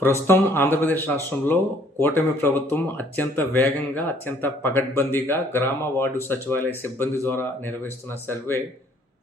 ప్రస్తుతం ఆంధ్రప్రదేశ్ రాష్ట్రంలో కూటమి ప్రభుత్వం అత్యంత వేగంగా అత్యంత పకడ్బందీగా గ్రామ వార్డు సచివాలయ సిబ్బంది ద్వారా నిర్వహిస్తున్న survey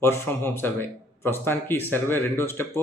work from home survey. ప్రస్తుతానికి ఈ సర్వే రెండో స్టెప్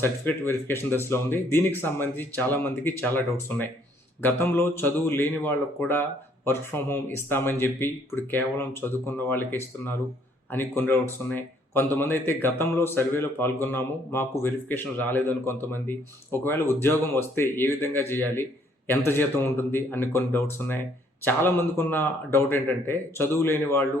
సర్టిఫికేట్ వెరిఫికేషన్ దశలో ఉంది. దీనికి సంబంధించి చాలామందికి చాలా డౌట్స్ ఉన్నాయి. గతంలో చదువు లేని వాళ్ళకు కూడా వర్క్ ఫ్రమ్ హోమ్ ఇస్తామని చెప్పి ఇప్పుడు కేవలం చదువుకున్న వాళ్ళకి ఇస్తున్నారు అని కొన్ని డౌట్స్ ఉన్నాయి. కొంతమంది అయితే గతంలో సర్వేలో పాల్గొన్నాము మాకు వెరిఫికేషన్ రాలేదని కొంతమంది. ఒకవేళ ఉద్యోగం వస్తే ఏ విధంగా చేయాలి ఎంత జీతం ఉంటుంది అని కొన్ని డౌట్స్ ఉన్నాయి. చాలామందికి ఉన్న డౌట్ ఏంటంటే చదువు లేని వాళ్ళు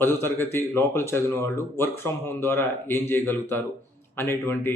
పదో తరగతి లోపల చదివిన వాళ్ళు వర్క్ ఫ్రమ్ హోమ్ ద్వారా ఏం చేయగలుగుతారు అనేటువంటి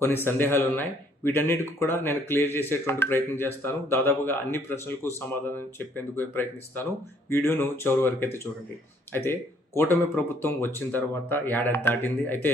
కొన్ని సందేహాలు ఉన్నాయి. వీటన్నిటికి కూడా నేను క్లియర్ చేసేటువంటి ప్రయత్నం చేస్తాను. దాదాపుగా అన్ని ప్రశ్నలకు సమాధానం చెప్పేందుకు ప్రయత్నిస్తాను. వీడియోను చివరి వరకు అయితే చూడండి. అయితే కూటమి ప్రభుత్వం వచ్చిన తర్వాత ఏడాది దాటింది. అయితే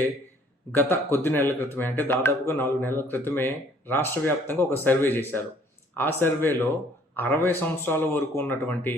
గత కొద్ది నెలల క్రితమే అంటే దాదాపుగా నాలుగు నెలల క్రితమే రాష్ట్ర వ్యాప్తంగా ఒక సర్వే చేశారు. ఆ సర్వేలో అరవై సంవత్సరాల వరకు ఉన్నటువంటి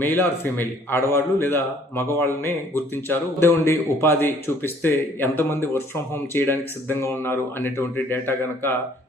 మెయిల్ ఆర్ ఫీమేల్ ఆడవాళ్ళు లేదా మగవాళ్ళని గుర్తించారు. ఉండి ఉపాధి చూపిస్తే ఎంతమంది వర్క్ ఫ్రమ్ హోమ్ చేయడానికి సిద్ధంగా ఉన్నారు అనేటువంటి డేటా కనుక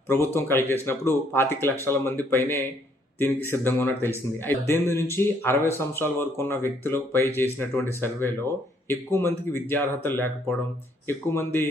ప్రభుత్వం కలెక్ట్ చేసినప్పుడు పాతిక లక్షల మంది పైనే దీనికి సిద్ధంగా ఉన్నట్టు తెలిసింది. పద్దెనిమిది నుంచి అరవై సంవత్సరాల వరకు ఉన్న వ్యక్తులపై చేసినటువంటి సర్వేలో ఎక్కువ మందికి విద్యార్హతలు లేకపోవడం ఎక్కువ మంది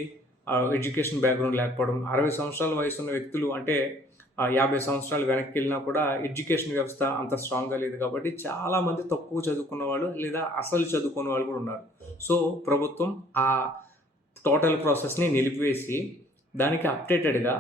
ఎడ్యుకేషన్ బ్యాక్గ్రౌండ్ లేకపోవడం అరవై సంవత్సరాల వయసు ఉన్న వ్యక్తులు అంటే యాభై సంవత్సరాలు వెనక్కి వెళ్ళినా కూడా ఎడ్యుకేషన్ వ్యవస్థ అంత స్ట్రాంగ్గా లేదు కాబట్టి చాలామంది తక్కువ చదువుకున్న వాళ్ళు లేదా అసలు చదువుకున్న వాళ్ళు కూడా ఉన్నారు. సో ప్రభుత్వం ఆ టోటల్ ప్రాసెస్ని నిలిపివేసి దానికి అప్డేటెడ్గా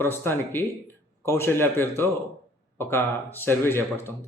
ప్రస్తుతానికి కౌశల్య పేరుతో ఒక సర్వే చేపడుతుంది.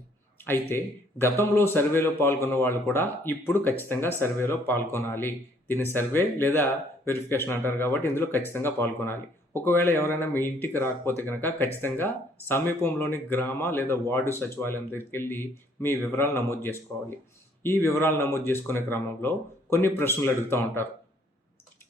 అయితే గతంలో సర్వేలో పాల్గొన్న వాళ్ళు కూడా ఇప్పుడు ఖచ్చితంగా సర్వేలో పాల్గొనాలి. దీన్ని సర్వే లేదా వెరిఫికేషన్ అంటారు కాబట్టి ఇందులో ఖచ్చితంగా పాల్గొనాలి. ఒకవేళ ఎవరైనా మీ ఇంటికి రాకపోతే కనుక ఖచ్చితంగా సమీపంలోని గ్రామ లేదా వార్డు సచివాలయం దగ్గరికి వెళ్ళి మీ వివరాలు నమోదు చేసుకోవాలి. ఈ వివరాలు నమోదు చేసుకునే క్రమంలో కొన్ని ప్రశ్నలు అడుగుతూ ఉంటారు.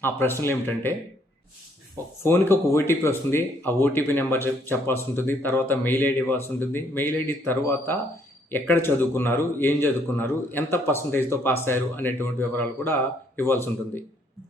ఆ ప్రశ్నలు ఏమిటంటే ఫోన్కి ఒక ఓటీపీ వస్తుంది. ఆ ఓటీపీ నెంబర్ చెప్ చెప్పాల్సి ఉంటుంది. తర్వాత మెయిల్ ఐడి ఇవ్వాల్సి ఉంటుంది. మెయిల్ ఐడి తర్వాత ఎక్కడ చదువుకున్నారు ఏం చదువుకున్నారు ఎంత పర్సంటేజ్తో పాస్ అయ్యారు అనేటువంటి వివరాలు కూడా ఇవ్వాల్సి ఉంటుంది.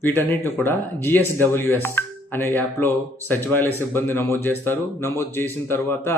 వీటన్నిటిని కూడా జిఎస్డబ్ల్యూఎస్ అనే యాప్లో సచివాలయ సిబ్బంది నమోదు చేస్తారు. నమోదు చేసిన తర్వాత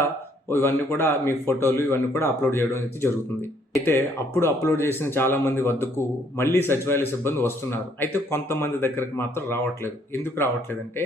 ఇవన్నీ కూడా మీ ఫోటోలు ఇవన్నీ కూడా అప్లోడ్ చేయడం అయితే జరుగుతుంది. అయితే అప్పుడు అప్లోడ్ చేసిన చాలా మంది వద్దకు మళ్ళీ సచివాలయ సిబ్బంది వస్తున్నారు. అయితే కొంతమంది దగ్గరికి మాత్రం రావట్లేదు. ఎందుకు రావట్లేదంటే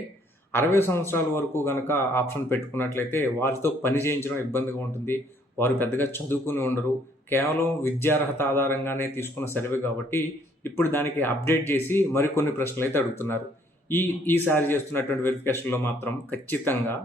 అరవై సంవత్సరాల వరకు గనక ఆప్షన్ పెట్టుకున్నట్లయితే వారితో పని చేయించడం ఇబ్బందిగా ఉంటుంది. వారు పెద్దగా చదువుకుని ఉండరు. కేవలం విద్యార్హత ఆధారంగానే తీసుకున్న సర్వే కాబట్టి ఇప్పుడు దానికి అప్డేట్ చేసి మరికొన్ని ప్రశ్నలు అయితే అడుగుతున్నారు. ఈ ఈసారి చేస్తున్నటువంటి వెరిఫికేషన్లో మాత్రం ఖచ్చితంగా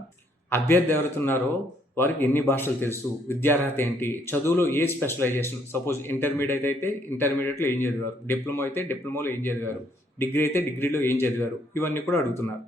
అభ్యర్థి ఎవరుతున్నారో వారికి ఎన్ని భాషలు తెలుసు విద్యార్హత ఏంటి చదువులో ఏ స్పెషలైజేషన్ సపోజ్ ఇంటర్మీడియట్ అయితే ఇంటర్మీడియట్లో ఏం చదివారు డిప్లొమా అయితే డిప్లొమాలో ఏం చదివారు డిగ్రీ అయితే డిగ్రీలో ఏం చదివారు ఇవన్నీ కూడా అడుగుతున్నారు.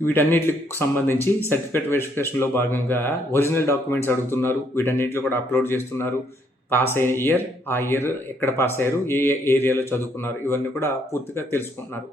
వీటన్నిటికి సంబంధించి సర్టిఫికేట్ వెరిఫికేషన్లో భాగంగా ఒరిజినల్ డాక్యుమెంట్స్ అడుగుతున్నారు వీటన్నిటిలో కూడా అప్లోడ్ చేస్తున్నారు. పాస్ అయిన ఇయర్ ఆ ఇయర్ ఎక్కడ పాస్ అయ్యారు ఏ ఏరియాలో చదువుకున్నారు ఇవన్నీ కూడా పూర్తిగా తెలుసుకుంటున్నారు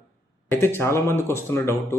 అయితే చాలామందికి వస్తున్న డౌట్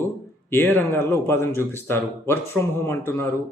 ఏ రంగాల్లో ఉపాధిని చూపిస్తారు వర్క్ ఫ్రమ్ హోమ్ అంటున్నారు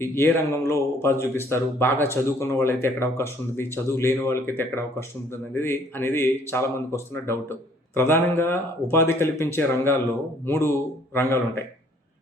ఏ రంగంలో ఉపాధి చూపిస్తారు? బాగా చదువుకున్న వాళ్ళైతే ఎక్కడ అవకాశం ఉంటుంది? చదువు లేని వాళ్ళకైతే ఎక్కడ అవకాశం ఉంటుంది అనేది అనేది చాలామందికి వస్తున్న డౌట్ ప్రధానంగా ఉపాధి కల్పించే రంగాల్లో మూడు రంగాలు ఉంటాయి.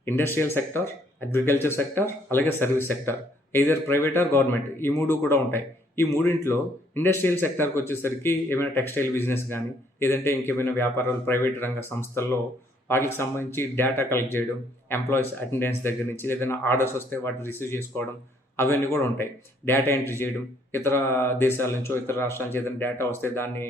ఇండస్ట్రియల్ సెక్టర్ అగ్రికల్చర్ సెక్టర్ అలాగే service sector either private or government ఈ మూడు కూడా ఉంటాయి. ఈ మూడింట్లో ఇండస్ట్రియల్ సెక్టర్కి వచ్చేసరికి ఏమైనా టెక్స్టైల్ బిజినెస్ కానీ లేదంటే ఇంకేమైనా వ్యాపారాలు ప్రైవేట్ రంగ సంస్థల్లో వాటికి సంబంధించి డేటా కలెక్ట్ చేయడం ఎంప్లాయీస్ అటెండెన్స్ దగ్గర నుంచి ఏదైనా ఆర్డర్స్ వస్తే వాటిని రిసీవ్ చేసుకోవడం అవన్నీ కూడా ఉంటాయి. డేటా ఎంట్రీ చేయడం ఇతర దేశాల నుంచో ఇతర రాష్ట్రాల నుంచి ఏదైనా డేటా వస్తే దాన్ని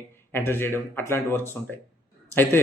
ఎంటర్ చేయడం అట్లాంటి వర్క్స్ ఉంటాయి. అయితే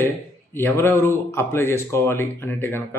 ఎవరెవరు అప్లై చేసుకోవాలి అంటే కనుక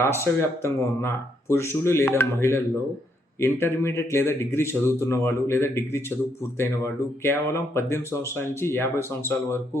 రాష్ట్ర వ్యాప్తంగా ఉన్న పురుషులు లేదా మహిళల్లో ఇంటర్మీడియట్ లేదా డిగ్రీ చదువుతున్న వాళ్ళు లేదా డిగ్రీ చదువు పూర్తయిన వాళ్ళు కేవలం పద్దెనిమిది సంవత్సరాల నుంచి యాభై సంవత్సరాల వరకు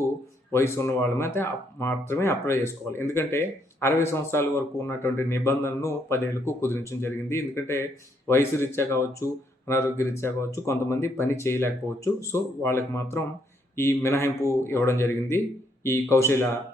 వయసు ఉన్న వాళ్ళు మాత్రమే మాత్రమే అప్లై చేసుకోవాలి. ఎందుకంటే అరవై సంవత్సరాల వరకు ఉన్నటువంటి నిబంధనను పదేళ్ళకు కుదిరించడం జరిగింది. ఎందుకంటే వయసు రీత్యా కావచ్చు అనారోగ్య రీత్యా కావచ్చు కొంతమంది పని చేయలేకపోవచ్చు. సో వాళ్ళకి మాత్రం ఈ మినహాయింపు ఇవ్వడం జరిగింది ఈ కౌశల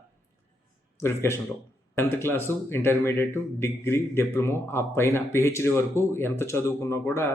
వెరిఫికేషన్లో. Tenth class intermediate degree diploma ఆ పైన పిహెచ్డి వరకు ఎంత చదువుకున్నా కూడా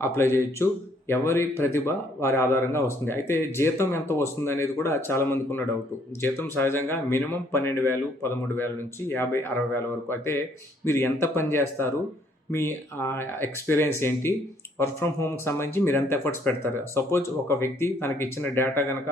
అప్లై చేయొచ్చు. ఎవరి ప్రతిభ వారి ఆధారంగా వస్తుంది. అయితే జీతం ఎంత వస్తుంది అనేది కూడా చాలామందికి ఉన్న డౌట్. జీతం సహజంగా మినిమం పన్నెండు వేలు పదమూడు వేల నుంచి యాభై అరవై వేల వరకు. అయితే మీరు ఎంత పని చేస్తారు? మీ ఎక్స్పీరియన్స్ ఏంటి? వర్క్ ఫ్రమ్ హోమ్కి సంబంధించి మీరు ఎంత ఎఫర్ట్స్ పెడతారు? సపోజ్ ఒక వ్యక్తి తనకి ఇచ్చిన డేటా కనుక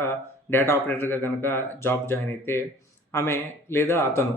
డేటా ఆపరేటర్గా కనుక జాబ్ జాయిన్ అయితే ఆమె లేదా అతను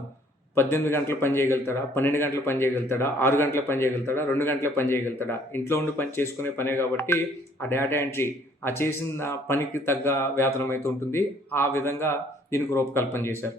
పద్దెనిమిది గంటలు పని చేయగలుగుతాడా? పన్నెండు గంటలు పని చేయగలుగుతాడా? ఆరు గంటలు పని చేయగలుగుతాడా? రెండు గంటలు పని చేయగలుగుతాడా? ఇంట్లో ఉండి పని చేసుకునే పనే కాబట్టి ఆ డేటా ఎంట్రీ ఆ చేసిన పనికి తగ్గ వేతనం అయితే ఉంటుంది. ఆ విధంగా దీనికి రూపకల్పన చేశారు.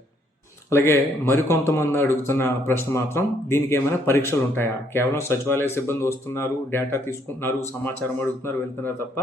అలాగే మరికొంతమంది అడుగుతున్న ప్రశ్న మాత్రం దీనికి ఏమైనా పరీక్షలు ఉంటాయా? కేవలం సచివాలయ సిబ్బంది వస్తున్నారు డేటా తీసుకుంటున్నారు సమాచారం అడుగుతున్నారు వెళ్తున్నారు తప్ప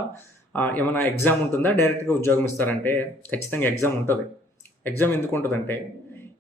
ఏమైనా ఎగ్జామ్ ఉంటుందా? డైరెక్ట్గా ఉద్యోగం ఇస్తారంటే ఖచ్చితంగా ఎగ్జామ్ ఉంటుంది. ఎగ్జామ్ ఎందుకు ఉంటుందంటే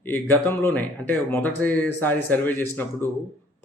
ఈ గతంలోనే అంటే మొదటిసారి సర్వే చేసినప్పుడు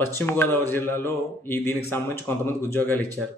పశ్చిమ గోదావరి జిల్లాలో ఈ దీనికి సంబంధించి కొంతమందికి ఉద్యోగాలు ఇచ్చారు.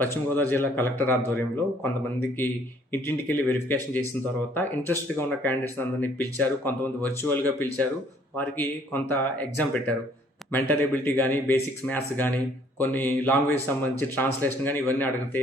పశ్చిమ గోదావరి జిల్లా కలెక్టర్ ఆధ్వర్యంలో కొంతమందికి ఇంటింటికి వెళ్ళి వెరిఫికేషన్ చేసిన తర్వాత ఇంట్రెస్ట్గా ఉన్న క్యాండిడేట్స్ అందరినీ పిలిచారు. కొంతమంది వర్చువల్గా పిలిచారు. వారికి కొంత ఎగ్జామ్ పెట్టారు. మెంటల్ ఎబిలిటీ కానీ బేసిక్స్ మ్యాథ్స్ కానీ కొన్ని లాంగ్వేజ్ సంబంధించి ట్రాన్స్లేషన్ కానీ ఇవన్నీ అడిగితే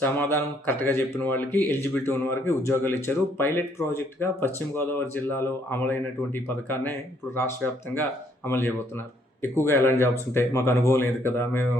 సమాధానం కరెక్ట్గా చెప్పిన వాళ్ళకి ఎలిజిబిలిటీ ఉన్న వారికి ఉద్యోగాలు ఇచ్చారు. పైలట్ ప్రాజెక్ట్గా పశ్చిమ గోదావరి జిల్లాలో అమలైనటువంటి పథకాన్నే పథకాన్ని ఇప్పుడు రాష్ట్ర వ్యాప్తంగా అమలు చేయబోతున్నారు. ఎక్కువగా ఎలాంటి జాబ్స్ ఉంటాయి? మాకు అనుభవం లేదు కదా. మేము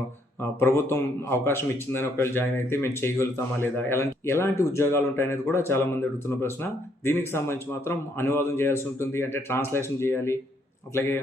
ప్రభుత్వం అవకాశం ఇచ్చిందని ఒకవేళ జాయిన్ అయితే మేము చేయగలుగుతామా లేదా? ఎలాంటి ఎలాంటి ఉద్యోగాలు ఉంటాయనేది కూడా చాలా మంది అడుగుతున్న ప్రశ్న. దీనికి సంబంధించి మాత్రం అనువాదం చేయాల్సి ఉంటుంది. అంటే ట్రాన్స్లేషన్ చేయాలి. అట్లాగే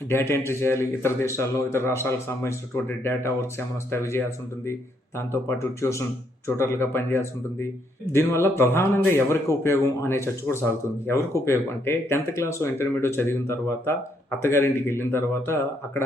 డేటా ఎంట్రీ చేయాలి. ఇతర దేశాల్లో ఇతర రాష్ట్రాలకు సంబంధించినటువంటి డేటా వర్క్స్ ఏమైనా వస్తే అవి చేయాల్సి ఉంటుంది. దాంతోపాటు ట్యూషన్ ట్యూటర్లుగా పనిచేయాల్సి ఉంటుంది. దీనివల్ల ప్రధానంగా ఎవరికి ఉపయోగం అనే చర్చ కూడా సాగుతుంది. ఎవరికి ఉపయోగం అంటే టెన్త్ క్లాస్ ఇంటర్మీడియట్ చదివిన తర్వాత అత్తగారింటికి వెళ్ళిన తర్వాత అక్కడ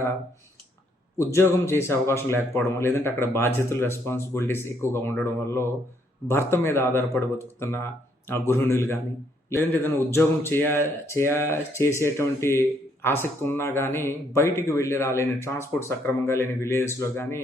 ఉద్యోగం చేసే అవకాశం లేకపోవడం లేదంటే అక్కడ బాధ్యతలు రెస్పాన్సిబిలిటీస్ ఎక్కువగా ఉండడం వల్ల భర్త మీద ఆధారపడి బతుకుతున్న ఆ గృహిణులు కానీ లేదంటే ఏదైనా ఉద్యోగం చేయ చేయ చేసేటువంటి ఆసక్తి ఉన్నా కానీ బయటికి వెళ్ళి రాలేని ట్రాన్స్పోర్ట్ సక్రమంగా లేని విలేజెస్లో కానీ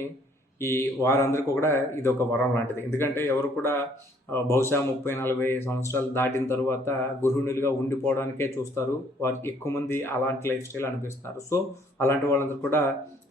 ఈ వారందరికీ కూడా ఇది ఒక వరం లాంటిది. ఎందుకంటే ఎవరు కూడా బహుశా ముప్పై నలభై సంవత్సరాలు దాటిన తర్వాత గృహిణులుగా ఉండిపోవడానికే చూస్తారు. వారికి ఎక్కువ మంది అలాంటి లైఫ్ స్టైల్ అనిపిస్తారు. సో అలాంటి వాళ్ళందరూ కూడా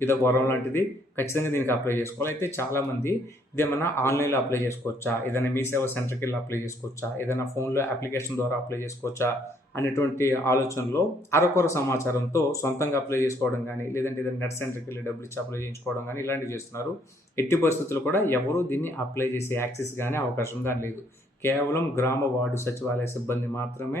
ఇది ఒక వరం లాంటిది. ఖచ్చితంగా దీనికి అప్లై చేసుకోవాలి. అయితే చాలామంది ఇదేమన్నా ఆన్లైన్లో అప్లై చేసుకోవచ్చా? ఏదైనా మీ సేవ సెంటర్కి వెళ్ళి అప్లై చేసుకోవచ్చా? ఏదైనా ఫోన్లో అప్లికేషన్ ద్వారా అప్లై చేసుకోవచ్చా? అనేటువంటి ఆలోచనలో అరకొర సమాచారంతో సొంతంగా అప్లై చేసుకోవడం కానీ లేదంటే ఏదైనా నెట్ సెంటర్కి వెళ్ళి డబ్బులు ఇచ్చి అప్లై చేయించుకోవడం కానీ ఇలాంటివి చేస్తున్నారు. ఎట్టి పరిస్థితులు కూడా ఎవరు దీన్ని అప్లై చేసే యాక్సెస్ కానీ అవకాశం కానీ లేదు. కేవలం గ్రామ వార్డు సచివాలయ సిబ్బంది మాత్రమే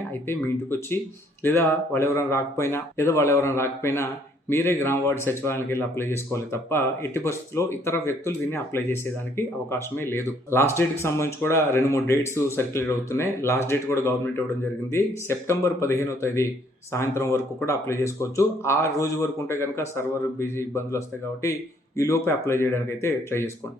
అయితే మీ ఇంటికి వచ్చి లేదా వాళ్ళు ఎవరైనా రాకపోయినా లేదా వాళ్ళు ఎవరైనా రాకపోయినా మీరే గ్రామ వార్డు సచివాలయానికి వెళ్ళి అప్లై చేసుకోవాలి తప్ప ఎట్టి పరిస్థితుల్లో ఇతర వ్యక్తులు దీన్ని అప్లై చేసేదానికి అవకాశమే లేదు. లాస్ట్ డేట్కి సంబంధించి కూడా రెండు మూడు డేట్స్ సర్క్యులేట్ అవుతున్నాయి. లాస్ట్ డేట్ కూడా గవర్నమెంట్ ఇవ్వడం జరిగింది. సెప్టెంబర్ పదిహేనో తేదీ సాయంత్రం వరకు కూడా అప్లై చేసుకోవచ్చు. ఆ రోజు వరకు ఉంటే కనుక సర్వర్ బిజీ ఇబ్బందులు వస్తాయి కాబట్టి ఈ లోపే అప్లై చేయడానికి అయితే ట్రై చేసుకోండి.